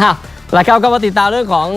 อ้าวแล้วครับก็มาติดตามเรื่องของ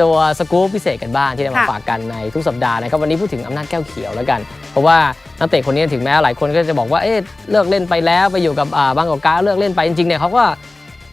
ตัวสกู๊ปพิเศษกันบ้างที่ได้มาค่ะ ฝากกันในทุกสัปดาห์นะครับวันนี้พูดถึงอำนาจแก้วเขียวแล้วกัน เพราะว่านักเตะคนนี้ถึงแม้หลายคนก็จะบอกว่าเอ๊ะเลิกเล่นไปแล้วไปอยู่กับอ่าบางกอกการเลิกเล่นไปจริงๆเนี่ยเขาก็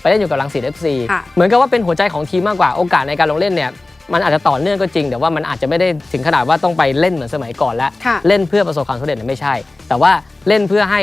ไปเล่นอยู่กับลังสิตเอฟซีค่ะ เหมือนกับว่าเป็นหัวใจของทีมมากกว่าโอกาสในการลงเล่นเนี่ยมันอาจจะต่อเนื่องก็จริง แต่ว่ามันอาจจะไม่ได้ถึงขนาดว่าต้องไปเล่นเหมือนสมัยก่อนแล้ว ค่ะ เล่นเพื่อประสบความสำเร็จเนี่ยไม่ใช่ แต่ว่าเล่นเพื่อให้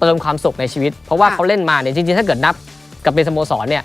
เติมความสุขในชีวิต เพราะว่าค่ะเขาเล่นมาเนี่ยจริงๆ ถ้าเกิดนับกับเป็นสโมสรเนี่ย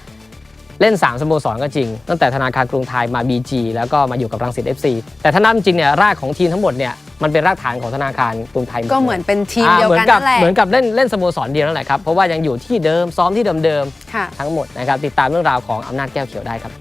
เล่น 3สโมสรก็จริง ตั้งแต่ธนาคารกรุงไทยมา BG แล้วก็มาอยู่กับรังสิต FC แต่ถ้านับจริงเนี่ยรากของทีมทั้งหมดเนี่ยมันเป็นรากฐานของธนาคารกรุงไทยดลยก็เหมือนเป็นทีมอ่าเดียวเหมือกันนกับนั่นแหละเหมือนกับเล่นเล่นสโมสรเดียวนั่นแหละครับเพราะว่ายังอยู่ที่เดิมซ้อมที่เดิมค่ะๆทั้งหมดนะครับติดตามเรื่องราวของอำนาจแก้วเขียวได้ครับ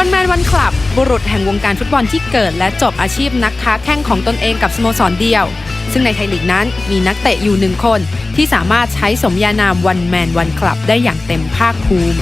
วันแมนวันคลับ บุรุษแห่งวงการฟุตบอลที่เกิดและจบอาชีพนักค้าแข้งของตนเองกับสโมสรเดียว ซึ่งในไทยลีกนั้นมีนักเตะอยู่หนึ่งคน ที่สามารถใช้สมญานามวันแมนวันคลับได้อย่างเต็มภาคภูมิ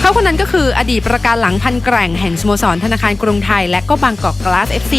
เขาคนนั้นก็คืออดีตประการหลังพันแกร่งแห่งสโมสรธนาคารกรุงไทย และก็บางกอกกลาส FC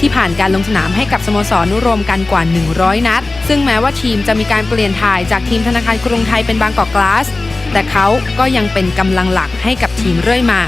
ที่ผ่านการลงสนามให้กับสโมสรนุรวมกันกว่า 100 นัด ซึ่งแม้ว่าทีมจะมีการเปลี่ยนถ่ายจากทีมธนาคารกรุงไทยเป็นบางกอกกลาส แต่เขาก็ยังเป็นกำลังหลักให้กับทีมเรื่อยมา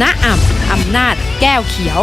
ณอ่ำอำนาจแก้วเขียว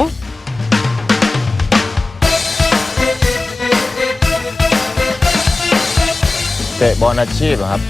เตะบอลอาชีพครับ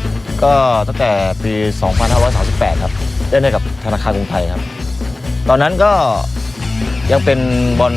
ก็ตั้งแต่ปี 2538 ครับเล่นให้กับธนาคารกรุงไทยครับ ตอนนั้นก็ยังเป็นบอล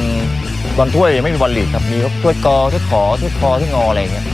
บอลถ้วยไม่มีบอลลีกครับมีถ้วยกอถ้วยขอถ้วยคอถ้วยงออะไรอย่างเงี้ย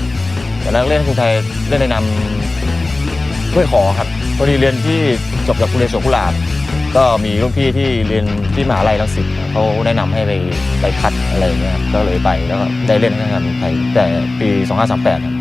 แต่นั้นเล่นกรุงไทยเล่นในนาม ถ้วยขอครับพอดีเรียนที่จบจากคุณเรียนสวนกุหลาบ ก็มีรุ่นพี่ที่เรียนที่มหาลัยรังสิตเขาแนะนำให้ไปไปคัดอะไรเงี้ยก็เลยไปแล้วก็ได้เล่นให้ธนาคารกรุงไทยแต่ปี 2538ครับ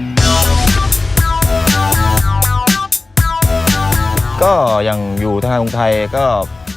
ก็ยังอยู่ธนาคารกรุงไทยก็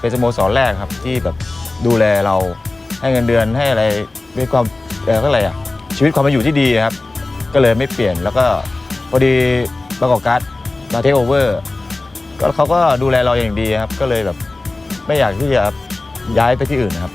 เป็นสโมสรแรกครับที่แบบดูแลเราให้เงินเดือนให้อะไรด้วยความเอ่ออะไรอะชีวิตความเป็นอยู่ที่ดีครับ ก็เลยไม่เปลี่ยนแล้วก็พอดีบางกอกการ์ด มาเทคโอเวอร์ก็เขาก็ดูแลเราอย่างดีครับ ก็เลยแบบไม่อยากที่จะย้ายไปที่อื่นนะครับ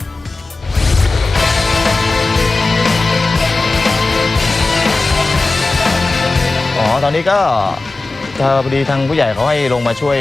อ๋อตอนนี้ก็พอดีทางผู้ใหญ่เขาให้ลงมาช่วย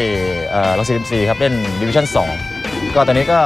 เอ่อรังสิตซีครับเล่นดิวิชั่น2ก็ตอนนี้ก็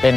เป็น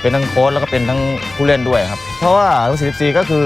เป็นทั้งโค้ชแล้วก็เป็นทั้งผู้เล่นด้วยครับ เพราะว่ารังสิตซีก็คือ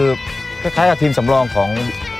คล้ายๆกับทีมสำรองของ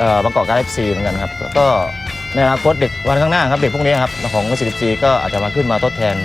อบางกอกการ์ดเอฟซีเหมือนกันครับ ก็ ในอนาคตเด็กวันข้างหน้าครับเด็กพวกนี้ครับของรังสิตซีก็อาจจะมาขึ้นมาทดแทน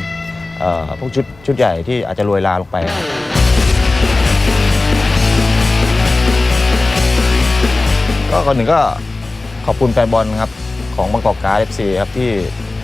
เอ่อพวกชุดชุดใหญ่ที่อาจจะรวยลาลงไปครับก็ก่อนหนึ่งก็ขอบคุณแฟนบอลครับของบางกอกการ์ดเอฟซีครับที่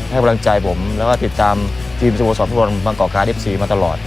ให้กำลังใจผม แล้วก็ติดตามทีมสโมสรฟุตบอลบางกอกการ์ดเอฟซีมาตลอด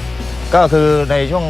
ก็คือในช่วง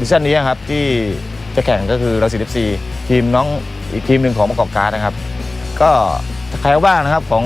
ดิชั่นนี้ครับที่จะแข่งก็คือเราสิเอฟซีทีมน้องอีกทีมหนึ่งของบางกอกการ์ดนะครับ ก็ ใครว่างนะครับของ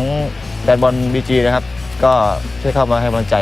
แฟนบอลบีจีนะครับ ก็ช่วยเข้ามาให้กำลังใจ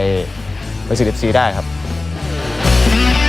เราสิเอฟซีได้ครับ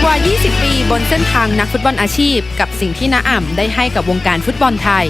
กว่า 20 ปีบนเส้นทางนักฟุตบอลอาชีพ กับสิ่งที่น้าอ่ำได้ให้กับวงการฟุตบอลไทย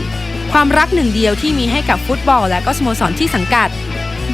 ความรักหนึ่งเดียวที่มีให้กับฟุตบอลและก็สโมสรที่สังกัด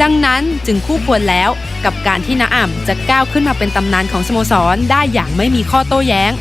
ดังนั้นจึงคู่ควรแล้วกับการที่น้าอ่ำจะก้าวขึ้นมาเป็นตำนานของสโมสรได้อย่างไม่มีข้อโต้แย้ง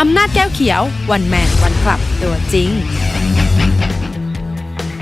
อำนาจแก้วเขียววันแมนวันคลับตัวจริง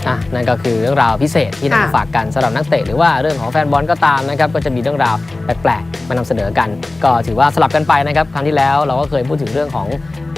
อะนั่นก็คือเรื่องราวพิเศษที่นำมาค่ะฝากกันสำหรับนักเตะหรือว่าเรื่องของแฟนบอลก็ตามนะครับก็จะมีเรื่องราวแปลกๆมานำเสนอกัน ก็ถือว่าสลับกันไปนะครับครั้งที่แล้วเราก็เคยพูดถึงเรื่องของ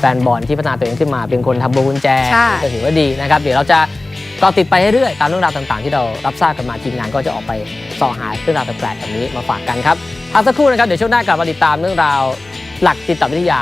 แฟนบอลที่พัฒนาตัวเองขึ้นมา เป็นคนทำบุญกุญแจใช่ ก็ถือว่าดีนะครับเดี๋ยวเราจะก็ติดไปเรื่อยๆตามเรื่องราวต่างๆ ที่เรารับทราบกันมาทีมงานก็จะออกไปส่อหาเรื่องราวแปลกๆแบบนี้มาฝากกันครับพักสักครู่นะครับเดี๋ยวช่วงหน้ากลับมาติดตามเรื่องราวหลักจิตวิทยา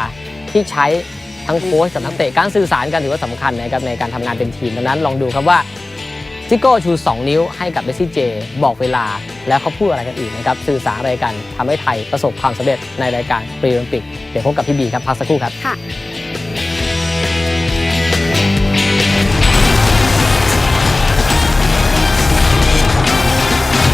ที่ใช้ทั้งโค้ชกับนักเตะการสื่อสารกันถือว่าสำคัญนะครับในการทำงานเป็นทีมดังนั้นลองดูครับว่า ซิโก้ชู 2 นิ้วให้กับเมสซี่เจ บอกเวลา แล้วเขาพูดอะไรกันอีกนะครับ สื่อสารอะไรกันทำให้ไทยประสบความสำเร็จในรายการปรีโอลิมปิก เดี๋ยวพบกับพี่บีครับ พักสักครู่ครับค่ะ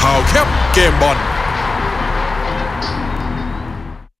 ข่าวแคบเกมบอล